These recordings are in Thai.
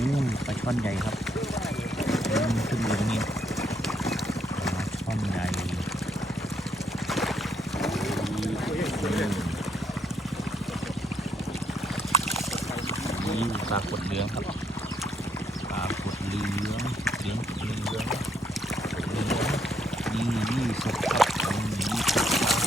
มปลาช่อนใหญ่ครับขึ้นอยู่ตรงนี้ปลาช่อนใหญ่อืมนี่ปลากดเหลืองครับปลากดเหลืองเหลืองเหลืองเหลืองนี่นี่สดครับอืมนี่สดครับ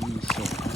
นี่สดครับ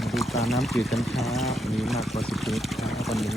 มาดู ปลาน้ำจืดกันครับมีมากกว่าสิบเมตรครับวันนี้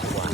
สวย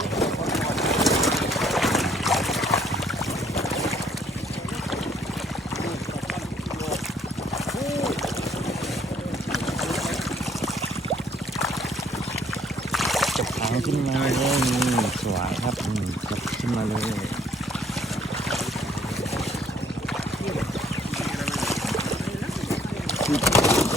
จับหางขึ้นมาเลยนี่สวยครับอืมจับขึ้นมาเลย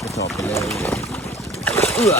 กระสอบไปเลย เอื้อ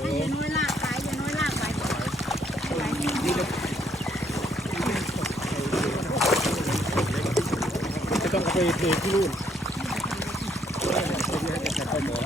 ให้ยายน้อยลากไปยายน้อยลากไปจะต้องไปเทที่นู่น จะเข้าหมอ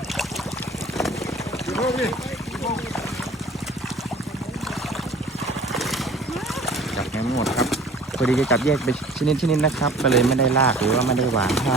อยู่ห้องนี่จับไม่หมดครับพอดีจะจับแยกไปชนิดชนิดนะครับ ก็เลยไม่ได้ลากหรือว่าไม่ได้หวานถ้า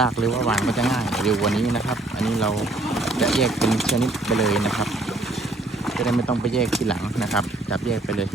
ลากหรือว่าหวานก็จะง่ายเร็วกว่านี้นะครับ อันนี้เราจะแยกเป็นชนิดไปเลยนะครับ จะได้ไม่ต้องไปแยกทีหลังนะครับ จับแยกไปเลย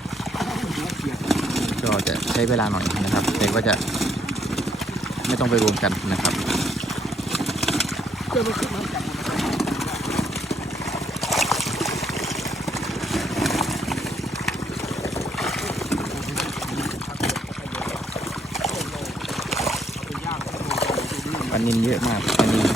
ก็จะใช้เวลาหน่อยนะครับ แต่ก็จะไม่ต้องไปรวมกันนะครับ ปลานินเยอะมากปลานิน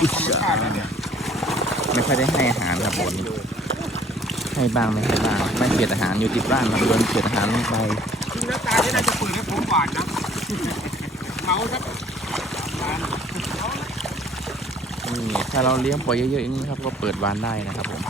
อิสระไม่ค่อยได้ให้อาหารครับวันนี้ให้บ้างไม่ให้บ้างไม่เกลียดอาหารอยู่ติดบ้านครับโดนเกลียดอาหารลงไปหน้าตาที่น่าจะเปิดให้ผมหวานนะเมาสัก นี่ถ้าเราเลี้ยงปล่อยเยอะๆอย่างนี้ครับก็เปิดวานได้นะครับผม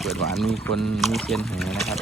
เปิดวานมีคนมีเซียนแหนะครับ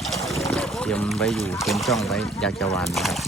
เตรียมไว้อยู่เตรียมจ้องไว้อยากจะวานนะครับ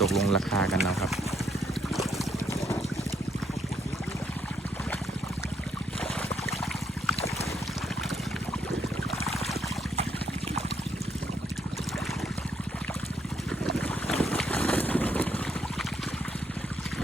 ตกลงราคากันนะครับ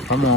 ปลาหมอ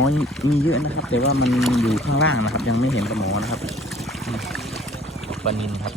มีเยอะนะครับ แต่ว่ามันอยู่ข้างล่างนะครับ ยังไม่เห็นปลาหมอนะครับนี่ปลานินครับ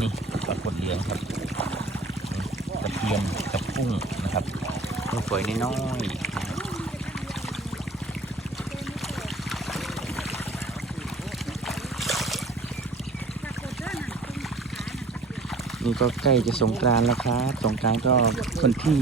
นี่ปลากดเหลืองครับนี่ตะเพียนกับกุ้งนะครับตัวฝอยน้อยๆนี่ก็ใกล้จะสงกรานต์แล้วครับสงกรานต์ก็คนที่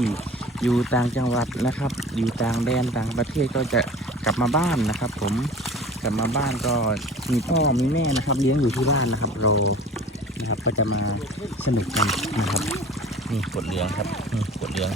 อยู่ต่างจังหวัดนะครับ อยู่ต่างแดนต่างประเทศก็จะกลับมาบ้านนะครับ ผมกลับมาบ้านก็มีพ่อมีแม่นะครับ เลี้ยงอยู่ที่บ้านนะครับโรนะครับก็จะมาสนุกกันนะครับนี่กดเหลืองครับนี่กดเหลือง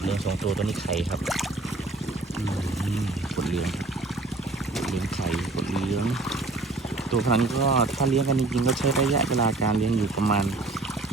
เหลืองสองตัวตัวนี้ไข่ครับอืมกดเหลืองครับกดเหลืองไข่กดเหลืองตัวพันธุ์ก็ถ้าเลี้ยงกันจริงๆก็ใช้ระยะเวลาการเลี้ยงอยู่ประมาณ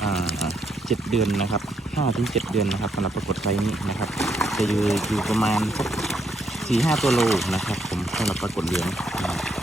อ่าเจ็ดเดือนนะครับ ห้าถึงเจ็ดเดือนนะครับสำหรับปรากฏไซส์นี้นะครับ จะอยู่อยู่ประมาณสักสี่ห้าตัวโลนะครับ ผมสำหรับปรากฏเหลืองนะครับ